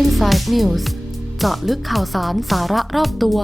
Inside News เจาะลึกข่าวสารสาระรอบตัว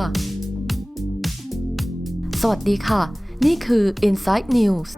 สวัสดีค่ะ นี่คือ Inside News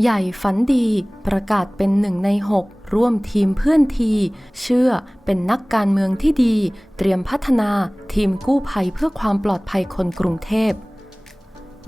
ใหญ่ฝันดีประกาศเป็นหนึ่งใน 6 ร่วมทีมเพื่อนที เชื่อเป็นนักการเมืองที่ดี เตรียมพัฒนาทีมกู้ภัยเพื่อความปลอดภัยคนกรุงเทพ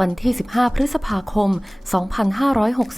วันที่ 15 พฤษภาคม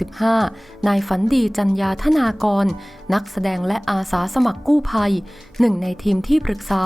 2565 นายฝันดีจัญญาธนากร นักแสดงและอาสาสมัครกู้ภัย หนึ่งในทีมที่ปรึกษา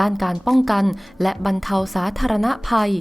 ด้านการป้องกัน และบรรเทาสาธารณภัย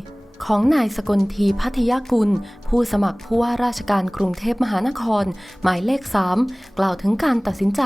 ของนายสกลทีพัทยากุล ผู้สมัครผู้ว่าราชการกรุงเทพมหานคร หมายเลข 3 กล่าวถึงการตัดสินใจ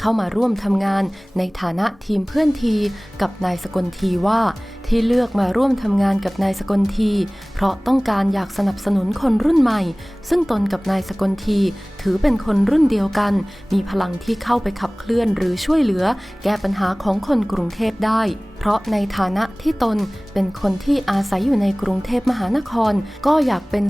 เข้ามาร่วมทำงาน ในฐานะทีมเพื่อนที กับนายสกลทีว่า ที่เลือกมาร่วมทำงานกับนายสกลที เพราะต้องการอยากสนับสนุนคนรุ่นใหม่ ซึ่งตนกับนายสกลที ถือเป็นคนรุ่นเดียวกัน มีพลังที่เข้าไปขับเคลื่อนหรือช่วยเหลือ แก้ปัญหาของคนกรุงเทพได้ เพราะในฐานะที่ตนเป็นคนที่อาศัยอยู่ในกรุงเทพมหานคร ก็อยากเป็น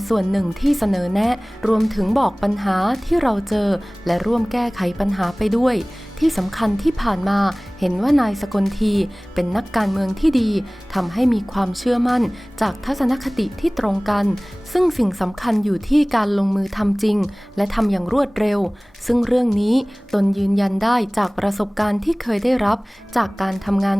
ส่วนหนึ่งที่เสนอแนะ รวมถึงบอกปัญหาที่เราเจอ และร่วมแก้ไขปัญหาไปด้วย ที่สำคัญที่ผ่านมา ห็นว่านายสกลทีเป็นนักการเมืองที่ดีทำให้มีความเชื่อมั่นจากทัศนคติที่ตรงกัน ซึ่งสิ่งสำคัญอยู่ที่การลงมือทำจริง และทำอย่างรวดเร็ว ซึ่งเรื่องนี้ตนยืนยันได้จากประสบการณ์ที่เคยได้รับ จากการทำงาน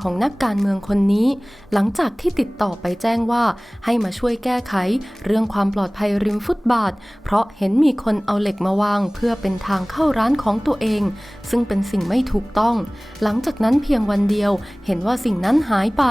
ของนักการเมืองคนนี้ หลังจากที่ติดต่อไปแจ้งว่า ให้มาช่วยแก้ไข เรื่องความปลอดภัยริมฟุตบาท เพราะเห็นมีคนเอาเหล็กมาวาง เพื่อเป็นทางเข้าร้านของตัวเอง ซึ่งเป็นสิ่งไม่ถูกต้อง หลังจากนั้นั้นเพียงวันเดียว เห็นว่าสิ่งนั้นหายไป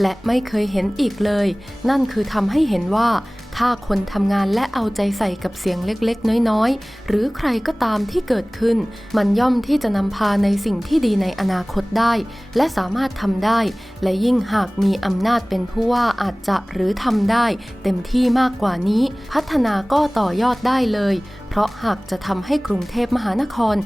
และไม่เคยเห็นอีกเลย นั่นคือทำให้เห็นว่า ถ้าคนทำงานและเอาใจใส่กับเสียงเล็กๆ น้อยๆ หรือใครก็ตามที่เกิดขึ้น มันย่อมที่จะนำพาในสิ่งที่ดีในอนาคตได้ และสามารถทำได้ และยิ่งหากมีอำนาจเป็นผู้ว่าอาจจะหรือทำได้ เต็มที่มากกว่านี้ พัฒนาก็ต่อยอดได้เลย เพราะหากจะทำให้กรุงเทพมหานคร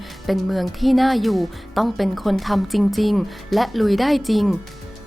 เป็นเมืองที่น่าอยู่ ต้องเป็นคนทำจริง ๆ และลุยได้จริง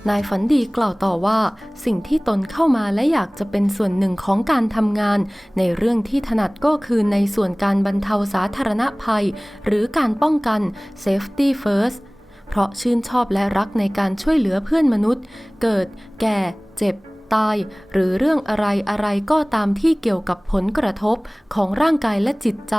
นายฝันดีกล่าวต่อว่า สิ่งที่ตนเข้ามาและอยากจะเป็นส่วนหนึ่งของการทำงาน ในเรื่องที่ถนัดก็คือในส่วนการบรรเทาสาธารณภัย หรือการป้องกัน safety first เพราะชื่นชอบและรักในการช่วยเหลือเพื่อนมนุษย์ เกิด แก่ เจ็บ ตาย หรือเรื่องอะไรอะไรก็ตามที่เกี่ยวกับผลกระทบของร่างกายและจิตใจ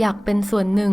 อยากเป็นส่วนหนึ่ง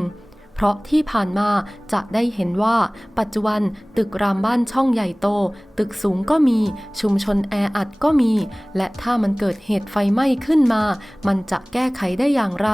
เพราะที่ผ่านมาจะได้เห็นว่า ปัจจุบันตึกรามบ้านช่องใหญ่โต ตึกสูงก็มีชุมชนแออัดก็มี และถ้ามันเกิดเหตุไฟไหม้ขึ้นมา มันจะแก้ไขได้อย่างไร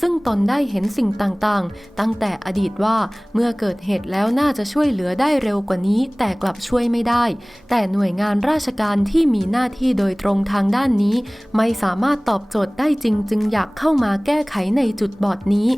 ซึ่งตนได้เห็นสิ่งต่างๆ ตั้งแต่อดีตว่าเมื่อเกิดเหตุแล้วน่าจะช่วยเหลือได้เร็วกว่านี้ แต่กลับช่วยไม่ได้ แต่หน่วยงานราชการที่มีหน้าที่โดยตรงทางด้านนี้ ไม่สามารถตอบโจทย์ได้จริงจึงอยากเข้ามาแก้ไขในจุดบอดนี้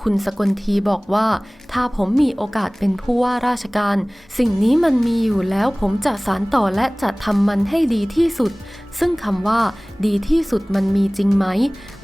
คุณสกลทีบอกว่า ถ้าผมมีโอกาสเป็นผู้ว่าราชการ สิ่งนี้มันมีอยู่แล้วผมจะสานต่อและจะทำมันให้ดีที่สุด ซึ่งคำว่าดีที่สุดมันมีจริงไหม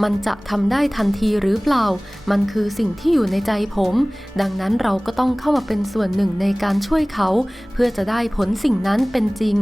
มันจะทำได้ทันทีหรือเปล่า มันคือสิ่งที่อยู่ในใจผม ดังนั้นเราก็ต้องเข้ามาเป็นส่วนหนึ่งในการช่วยเขา เพื่อจะได้ผลสิ่งนั้นเป็นจริง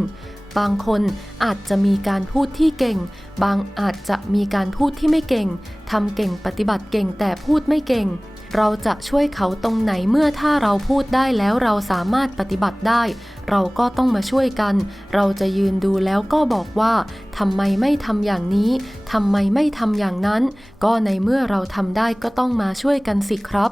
บางคนอาจจะมีการพูดที่เก่ง บางอาจจะมีการพูดที่ไม่เก่งทำเก่งปฏิบัติเก่งแต่พูดไม่เก่ง เราจะช่วยเขาตรงไหนเมื่อถ้าเราพูดได้แล้วเราสามารถปฏิบัติได้ เราก็ต้องมาช่วยกัน เราจะยืนดูแล้วก็บอกว่าทำไมไม่ทำอย่างนี้ทำไมไม่ทำอย่างนั้น ก็ในเมื่อเราทำได้ก็ต้องมาช่วยกันสิครับ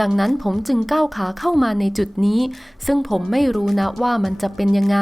ดังนั้นผมจึงก้าวขาเข้ามาในจุดนี้ ซึ่งผมไม่รู้นะว่ามันจะเป็นยังไง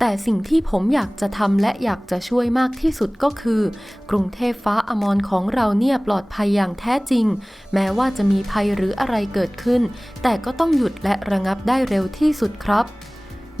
แต่สิ่งที่ผมอยากจะทำและอยากจะช่วยมากที่สุดก็คือ กรุงเทพฟ้าอมรของเราเนี่ยปลอดภัยอย่างแท้จริง แม้ว่าจะมีภัยหรืออะไรเกิดขึ้น แต่ก็ต้องหยุดและระงับได้เร็วที่สุดครับ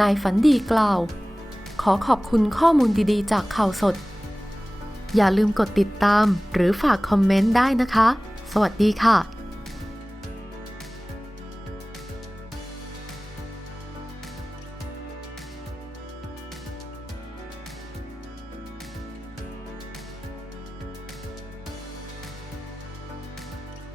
นายฝันดีกล่าว ขอขอบคุณข้อมูลดีๆ จากข่าวสด อย่าลืมกดติดตาม หรือฝากคอมเมนต์ได้นะคะ สวัสดีค่ะ